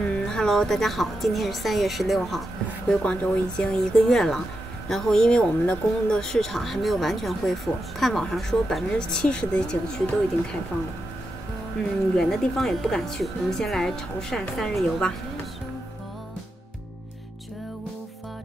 嗯，Hello，大家好，今天是三月十六号，回广州已经一个月了。然后因为我们的公的市场还没有完全恢复，看网上说百分之七十的景区都已经开放了。嗯，远的地方也不敢去，我们先来潮汕三日游吧。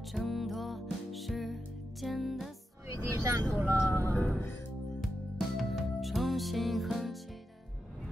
终于进汕头了。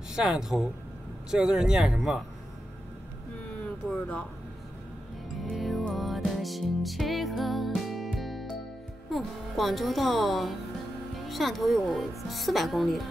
汕头，这个字念什么？嗯，不知道。嗯，广州到汕头有四百公里，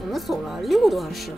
我们走了六个多小时。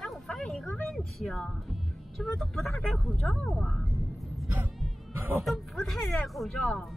哎，我发现一个问题啊，这边都不大戴口罩啊，都不太戴口罩。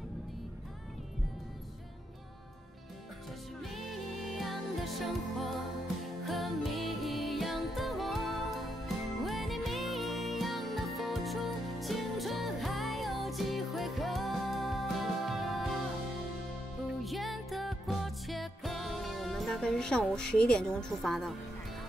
大概是上午十一点钟出发的，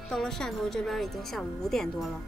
到了汕头这边已经下午五点多了。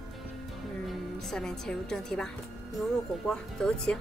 嗯，下面切入正题吧，牛肉火锅走起。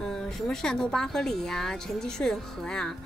嗯，什么汕头八合里呀、陈记顺河呀，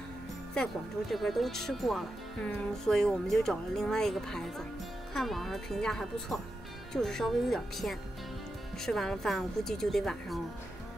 在广州这边都吃过了。嗯，所以我们就找了另外一个牌子，看网上评价还不错，就是稍微有点偏。吃完了饭，估计就得晚上了。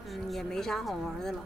嗯，也没啥好玩的了。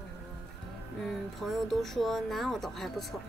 嗯，朋友都说南澳岛还不错。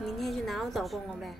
明天去南澳岛逛逛呗。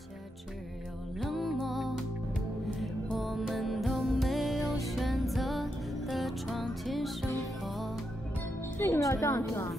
为什么要这样子啊？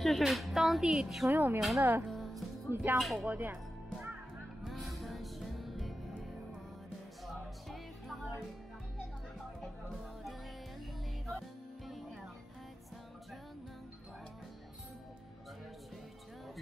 这是当地挺有名的一家火锅店。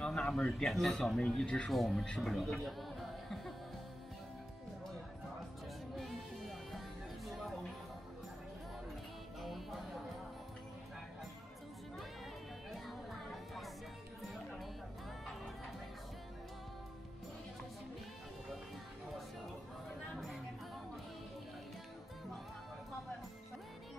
常纳闷，点菜小妹一直说我们吃不了。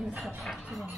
瘦的那个就小，是吧？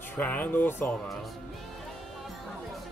全都扫完了。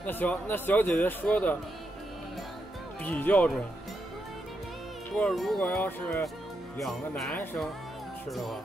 那小那小姐姐说的比较准。不过如果要是两个男生吃的话，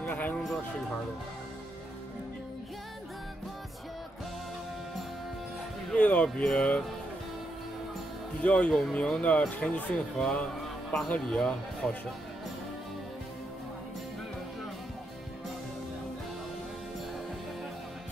应该还能多吃一盘多。味道比比较有名的陈记顺和八合里好吃。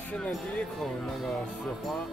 吃那第一口那个雪花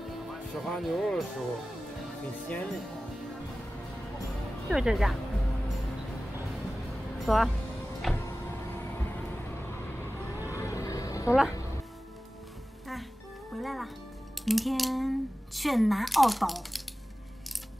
雪花牛肉的时候，很鲜嫩。就这家，走了，走了。哎，回来了，明天去南澳岛，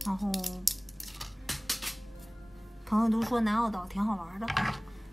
然后朋友都说南澳岛挺好玩的，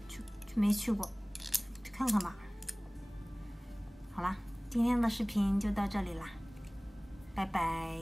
就就没去过，去看看吧。好啦。今天的视频就到这里啦，拜拜。